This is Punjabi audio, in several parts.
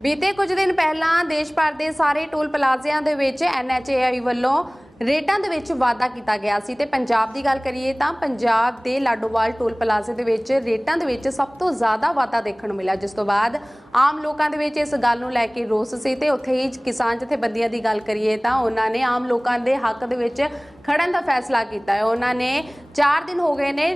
ਬੀਤੇ ਕੁਝ ਦਿਨ ਪਹਿਲਾਂ ਦੇਸ਼ ਭਰ ਦੇ ਸਾਰੇ ਟੋਲ ਪਲਾਜ਼ਿਆਂ ਦੇ ਵਿੱਚ ਐਨਐਚਏਆਈ ਵੱਲੋਂ ਰੇਟਾਂ ਦੇ ਵਿੱਚ ਵਾਧਾ ਕੀਤਾ ਗਿਆ ਸੀ ਤੇ ਪੰਜਾਬ ਦੀ ਗੱਲ ਕਰੀਏ ਤਾਂ ਪੰਜਾਬ ਦੇ ਲਾਡੋਵਾਲ ਟੋਲ ਪਲਾਜ਼ੇ ਦੇ ਵਿੱਚ ਰੇਟਾਂ ਦੇ ਵਿੱਚ ਸਭ ਤੋਂ ਜ਼ਿਆਦਾ ਵਾਧਾ ਦੇਖਣ ਨੂੰ ਮਿਲਿਆ, ਜਿਸ ਤੋਂ ਬਾਅਦ ਆਮ ਲੋਕਾਂ ਦੇ ਵਿੱਚ ਇਸ ਗੱਲ ਨੂੰ ਲੈ ਕੇ ਰੋਸ ਸੀ ਤੇ ਉੱਥੇ ਹੀ ਕਿਸਾਨ ਜਥੇਬੰਦੀਆਂ ਦੀ ਗੱਲ ਕਰੀਏ ਤਾਂ ਉਹਨਾਂ ਨੇ ਆਮ ਲੋਕਾਂ ਦੇ ਹੱਕ ਦੇ ਵਿੱਚ ਖੜਨ ਦਾ ਫੈਸਲਾ ਕੀਤਾ ਹੈ। ਉਹਨਾਂ ਨੇ 4 ਦਿਨ ਹੋ ਗਏ ਨੇ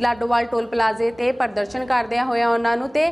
ਲਾਡੋਵਾਲ ਟੋਲ ਪਲਾਜ਼ੇ ਤੇ ਪ੍ਰਦਰਸ਼ਨ ਕਰਦਿਆਂ ਹੋਇਆ ਉਹਨਾਂ ਨੂੰ ਤੇ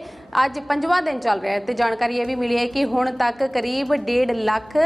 ਅੱਜ ਪੰਜਵਾਂ ਦਿਨ ਚੱਲ ਰਿਹਾ ਹੈ ਤੇ ਜਾਣਕਾਰੀ ਇਹ ਵੀ ਮਿਲੀ ਹੈ ਕਿ ਹੁਣ ਤੱਕ ਕਰੀਬ 1.5 ਲੱਖ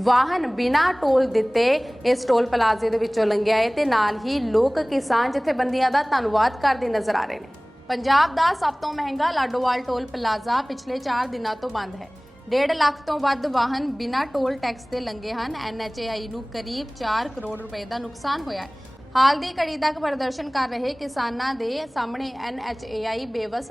ਵਾਹਨ ਬਿਨਾਂ ਟੋਲ ਦਿੱਤੇ ਇਸ ਟੋਲ ਪਲਾਜ਼ੇ ਦੇ ਵਿੱਚੋਂ ਲੰਘਿਆ ਹੈ ਤੇ ਨਾਲ ਹੀ ਲੋਕ ਕਿਸਾਨ ਜਥੇਬੰਦੀਆਂ ਦਾ ਧੰਨਵਾਦ ਕਰਦੇ ਨਜ਼ਰ ਆ ਰਹੇ ਨੇ। ਪੰਜਾਬ ਦਾ ਸਭ ਤੋਂ ਮਹਿੰਗਾ ਲਾਡੋਵਾਲ ਟੋਲ ਪਲਾਜ਼ਾ ਪਿਛਲੇ 4 ਦਿਨਾਂ ਤੋਂ ਬੰਦ ਹੈ। 1.5 ਲੱਖ ਤੋਂ ਵੱਧ ਵਾਹਨ ਬਿਨਾਂ ਟੋਲ ਟੈਕਸ ਦੇ ਲੰਘੇ ਹਨ। ਐਨਐਚਏਆਈ ਨੂੰ ਕਰੀਬ 4 ਕਰੋੜ ਰੁਪਏ ਦਾ ਨੁਕਸਾਨ ਹੋਇਆ ਹੈ। ਹਾਲ ਦੀ ਘੜੀ ਤੱਕ ਪ੍ਰਦਰਸ਼ਨ ਕਰ ਰਹੇ ਕਿਸਾਨਾਂ ਦੇ ਸਾਹਮਣੇ ਐਨਐਚਏਆਈ ਬੇਵਸ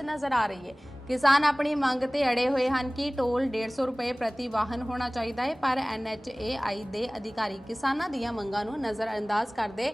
ਨਜ਼ਰ ਆ ਰਹੀ ਹੈ। ਕਿਸਾਨ ਆਪਣੀ ਮੰਗ ਤੇ ਅੜੇ ਹੋਏ ਹਨ ਕਿ ਟੋਲ 150 ਰੁਪਏ ਪ੍ਰਤੀ ਵਾਹਨ ਹੋਣਾ ਚਾਹੀਦਾ ਹੈ, ਪਰ ਐਨਐਚਏਆਈ ਦੇ ਅਧਿਕਾਰੀ ਕਿਸਾਨਾਂ ਦੀਆਂ ਮੰਗਾਂ ਨੂੰ ਨਜ਼ਰਅੰਦਾਜ਼ ਕਰਦੇ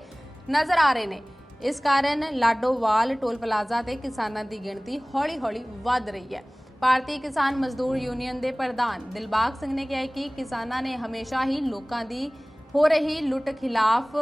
ਨਜ਼ਰ ਆ ਰਹੇ ਨੇ। ਇਸ ਕਾਰਨ ਲਾਡੋਵਾਲ ਟੋਲ ਪਲਾਜ਼ਾ ਤੇ ਕਿਸਾਨਾਂ ਦੀ ਗਿਣਤੀ ਹੌਲੀ-ਹੌਲੀ ਵੱਧ ਰਹੀ ਹੈ। ਭਾਰਤੀ ਕਿਸਾਨ ਮਜ਼ਦੂਰ ਯੂਨੀਅਨ ਦੇ ਪ੍ਰਧਾਨ ਦਿਲਬਾਗ ਸਿੰਘ ਨੇ ਕਿਹਾ ਕਿ ਕਿਸਾਨਾਂ ਨੇ ਹਮੇਸ਼ਾ ਹੀ ਲੋਕਾਂ ਦੀ ਹੋ ਰਹੀ ਲੁੱਟ ਖਿਲਾਫ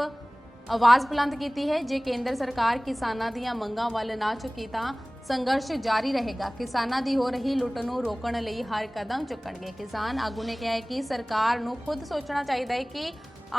ਆਵਾਜ਼ ਬੁਲੰਦ ਕੀਤੀ ਹੈ। ਜੇ ਕੇਂਦਰ ਸਰਕਾਰ ਕਿਸਾਨਾਂ ਦੀਆਂ ਮੰਗਾਂ ਵੱਲ ਨਾ ਝੁਕੀ ਤਾਂ ਸੰਘਰਸ਼ ਜਾਰੀ ਰਹੇਗਾ। ਕਿਸਾਨਾਂ ਦੀ ਹੋ ਰਹੀ ਲੁੱਟ ਨੂੰ ਰੋਕਣ ਲਈ ਹਰ ਕਦਮ ਚੁੱਕਣਗੇ। ਕਿਸਾਨ ਆਗੂ ਨੇ ਕਿਹਾ ਹੈ ਕਿ ਸਰਕਾਰ ਨੂੰ ਖੁਦ ਸੋਚਣਾ ਚਾਹੀਦਾ ਹੈ ਕਿ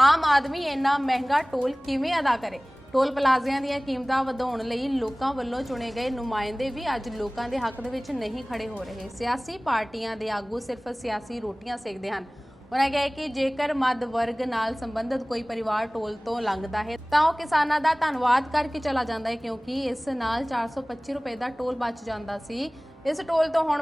ਆਮ ਆਦਮੀ ਇੰਨਾ ਮਹਿੰਗਾ ਟੋਲ ਕਿਵੇਂ ਅਦਾ ਕਰੇ। ਟੋਲ ਪਲਾਜ਼ਿਆਂ ਦੀਆਂ ਕੀਮਤਾਂ ਵਧਾਉਣ ਲਈ ਲੋਕਾਂ ਵੱਲੋਂ ਚੁਣੇ ਗਏ ਨੁਮਾਇੰਦੇ ਵੀ ਅੱਜ ਲੋਕਾਂ ਦੇ ਹੱਕ ਦੇ ਵਿੱਚ ਨਹੀਂ ਖੜੇ ਹੋ ਰਹੇ। ਸਿਆਸੀ ਪਾਰਟੀਆਂ ਦੇ ਆਗੂ ਸਿਰਫ ਸਿਆਸੀ ਰੋਟੀਆਂ ਸੇਕਦੇ ਹਨ। ਉਹਨਾਂ ਕਿਹਾ ਕਿ ਜੇਕਰ ਮੱਧ ਵਰਗ ਨਾਲ ਸੰਬੰਧਿਤ ਕੋਈ ਪਰਿਵਾਰ ਟੋਲ ਤੋਂ ਲੰਘਦਾ ਹੈ, ਤਾਂ ਉਹ ਕਿਸਾਨਾਂ ਦਾ ਧੰਨਵਾਦ ਕਰਕੇ ਚਲਾ ਜਾਂਦਾ ਹੈ, ਕਿਉਂਕਿ ਇਸ ਨਾਲ 425 ਰੁਪਏ ਦਾ ਟੋਲ ਬਚ ਜਾਂਦਾ ਸੀ। ਇਸ ਟੋਲ ਤੋਂ ਹੋਣ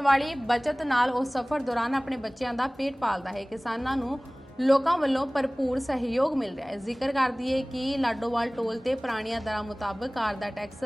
ਵਾਲੀ ਬਚਤ ਨਾਲ ਉਹ ਸਫ਼ਰ ਦੌਰਾਨ ਆਪਣੇ ਬੱਚਿਆਂ ਦਾ ਪੇਟ ਪਾਲਦਾ ਹੈ। ਕਿਸਾਨਾਂ ਨੂੰ ਲੋਕਾਂ ਵੱਲੋਂ ਭਰਪੂਰ ਸਹਿਯੋਗ ਮਿਲ ਰਿਹਾ ਹੈ। ਜ਼ਿਕਰ ਕਰ ਦਈਏ ਕਿ ਲਾਡੋਵਾਲ ਟੋਲ ਤੇ ਪੁਰਾਣੀਆਂ ਦਰਾਂ ਮੁਤਾਬਕ ਕਾਰ ਦਾ ਟੈਕਸ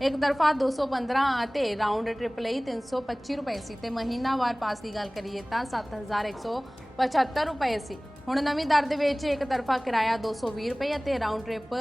ਇੱਕ ਤਰਫਾ 215 ਅਤੇ ਰਾਉਂਡ ਟ੍ਰਿਪ ਲਈ 325 ਰੁਪਏ ਸੀ ਤੇ ਮਹੀਨਾਵਾਰ ਪਾਸ ਦੀ ਗੱਲ ਕਰੀਏ ਤਾਂ 7175 ਰੁਪਏ ਸੀ। ਹੁਣ ਨਵੀਂ ਦਰ ਦੇ ਵਿੱਚ ਇੱਕ ਤਰਫਾ ਕਿਰਾਇਆ 220 ਰੁਪਏ ਅਤੇ ਰਾਉਂਡ ਟ੍ਰਿਪ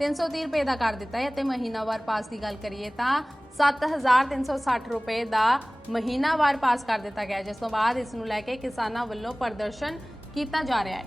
330 ਰੁਪਏ ਦਾ ਕਰ ਦਿੱਤਾ ਹੈ ਤੇ ਮਹੀਨਾਵਾਰ ਪਾਸ ਦੀ ਗੱਲ ਕਰੀਏ ਤਾਂ 7360 ਰੁਪਏ ਦਾ ਮਹੀਨਾਵਾਰ ਪਾਸ ਕਰ ਦਿੱਤਾ ਗਿਆ ਜਿਸ ਤੋਂ ਬਾਅਦ ਇਸ ਨੂੰ ਲੈ ਕੇ ਕਿਸਾਨਾਂ ਵੱਲੋਂ ਪ੍ਰਦਰਸ਼ਨ ਕੀਤਾ ਜਾ ਰਿਹਾ ਹੈ।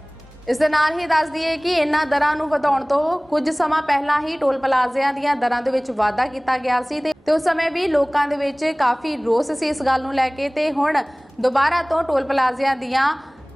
ਇਸ ਦੇ ਨਾਲ ਹੀ ਦੱਸ ਦਈਏ ਕਿ ਇਹਨਾਂ ਦਰਾਂ ਨੂੰ ਵਧਾਉਣ ਤੋਂ ਕੁਝ ਸਮਾਂ ਪਹਿਲਾਂ ਹੀ ਟੋਲ ਪਲਾਜ਼ਿਆਂ ਦੀਆਂ ਦਰਾਂ ਦੇ ਵਿੱਚ ਵਾਧਾ ਕੀਤਾ ਗਿਆ ਸੀ ਤੇ ਤੇ ਉਸ ਸਮੇਂ ਵੀ ਲੋਕਾਂ ਦੇ ਵਿੱਚ ਕਾਫੀ ਰੋਸ ਸੀ ਇਸ ਗੱਲ ਨੂੰ ਲੈ ਕੇ ਤੇ ਹੁਣ ਦੁਬਾਰਾ ਤੋਂ ਟੋਲ ਪਲਾਜ਼ਿਆਂ ਦੀਆਂ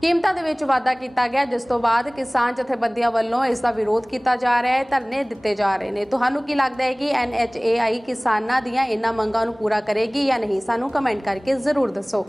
ਕੀਮਤਾਂ ਦੇ ਵਿੱਚ ਵਾਧਾ ਕੀਤਾ ਗਿਆ, ਜਿਸ ਤੋਂ ਬਾਅਦ ਕਿਸਾਨ ਜਥੇਬੰਦੀਆਂ ਵੱਲੋਂ ਇਸ ਦਾ ਵਿਰੋਧ ਕੀਤਾ ਜਾ ਰਿਹਾ ਹੈ, ਧਰਨੇ ਦਿੱਤੇ ਜਾ ਰਹੇ ਨੇ। ਤੁਹਾਨੂੰ ਕੀ ਲੱਗਦਾ ਹੈ ਕਿ ਐਨਐਚਏਆਈ ਕਿਸਾਨਾਂ ਦੀਆਂ ਇਹਨਾਂ ਮੰਗਾਂ ਨੂੰ ਪੂਰਾ ਕਰੇਗੀ ਜਾਂ ਨਹੀਂ? ਸਾਨੂੰ ਕਮੈਂਟ ਕਰਕੇ ਜ਼ਰੂਰ ਦੱਸੋ।